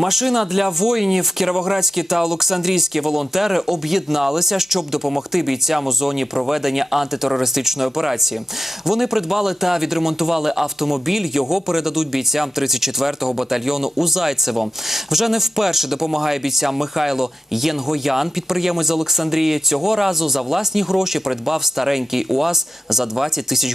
Машина для воїнів кіровоградські та олександрійські волонтери об'єдналися, щоб допомогти бійцям у зоні проведення антитерористичної операції. Вони придбали та відремонтували автомобіль. Його передадуть бійцям 34-го батальйону у Зайцево. Вже не вперше допомагає бійцям Михайло Єнгоян, підприємець Олександрії. Цього разу за власні гроші придбав старенький УАЗ за 20 тисяч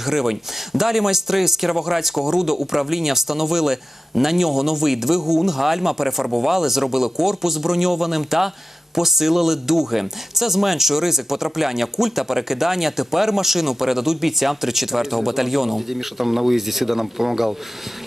гривень. Далі майстри з Кіровоградського рудоуправління встановили на нього новий двигун, гальма перефарбували, зробили корпус броньованим та посилили дуги. Це зменшує ризик потрапляння куль та перекидання. Тепер машину передадуть бійцям 34-го батальйону. Дядя Миша там на выезде всегда нам помогал,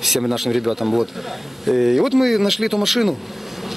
всем нашим ребятам. Вот. Э, И вот мы нашли эту машину.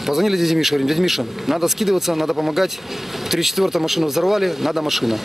Позвонили дяде Мише, говорим, дядя Миша, надо скидываться, надо помогать. 34 машину взорвали, надо машина.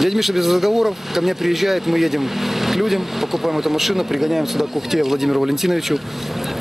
Дядя Миша без разговоров ко мне приезжает, мы едем к людям, покупаем эту машину, пригоняем сюда к Ухте Владимиру Валентиновичу,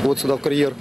вот сюда в карьер.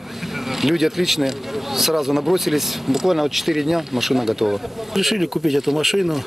Люди отличные, сразу набросились, буквально вот 4 дня машина готова. Решили купить эту машину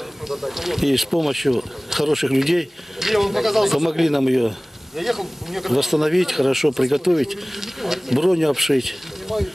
и с помощью хороших людей помогли нам ее восстановить, хорошо приготовить, броню обшить.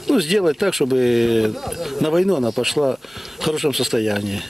Ну, сделать так, чтобы на войну она пошла в хорошем состоянии.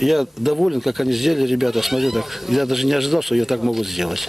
Я доволен, как они сделали, ребята, смотрю, так, я даже не ожидал, что ее так могут сделать.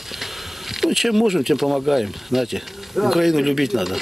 Чем можем, тем помогаем. Знаете, Украину любить надо,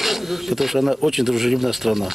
потому что она очень дружелюбная страна.